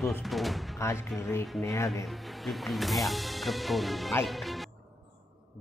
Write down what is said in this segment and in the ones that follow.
दोस्तों, आज के लिए एक नया गेम बिल्कुल नया क्रिप्टो नाइट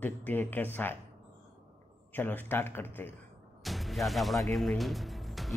देखते हैं कैसा है। चलो स्टार्ट करते हैं। ज़्यादा बड़ा गेम नहीं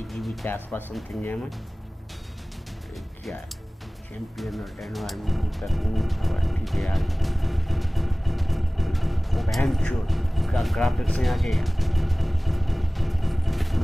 ई जी बी के आसपास समथिंग गेम है। क्या चैंपियन और एनवायरमेंट यार। बहन ग्राफिक्स हैं आगे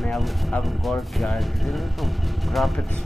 मैं अब अब गौर किया तो ग्राफिक्स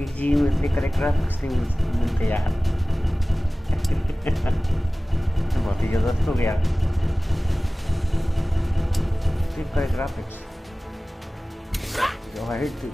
इस जी में इतने करे ग्राफिक्स नहीं मिल- मिलते यार तो बहुत ही ज़बरदस्त हो गया सिर्फ़ करे ग्राफिक्स जो है तो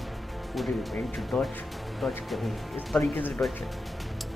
पूरे बेंच डॉच डॉच के इस तरीके से डॉच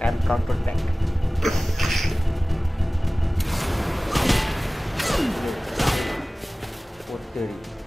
एंड काउंटर अटैक वो तेरी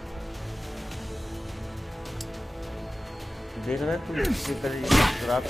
देख रहे कर रात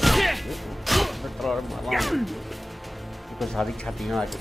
को सारी छातियाँ आ गई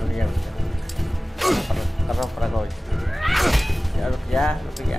रुक जा रुक जा कर फ़र्क हो। यार रुक जा रुक जा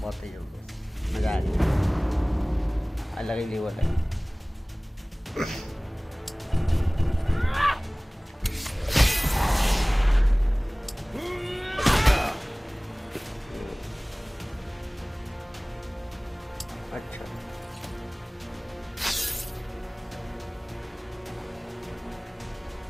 बहुत ही मज़ा आ गया। अलग ही लेवल है। अच्छा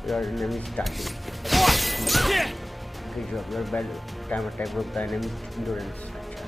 your enemy starting you your bell time attack with enemy endurance अच्छा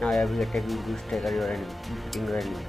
now every attack will boost trigger your enemy your enemy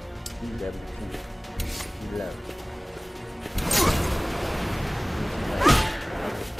love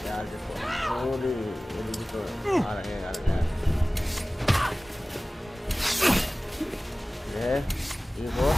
यार देखो और ये तो हैं आ रहे हैं ये ये वो।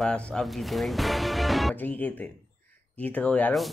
बस, अब जीते नहीं। बच ही गए थे जीत गए यारो।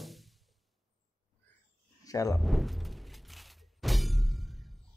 चलो।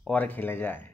और खेला जाए।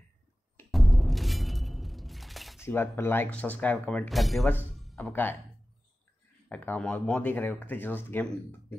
इसी बात पर लाइक सब्सक्राइब कमेंट कर दे बस। अब क्या है? काम और बहुत देख रहे हो, कितने ज़बरदस्त गेम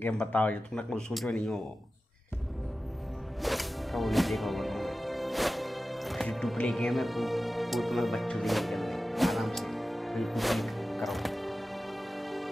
गेम बताओ जो तुमने कभी सोचो नहीं हो। नहीं देखो फ्री टू प्ले गेम है तुम्हें बच्चों नहीं करने आराम से। बिल्कुल करो।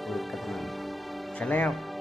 कोई दिक्कत नहीं। चले आओ।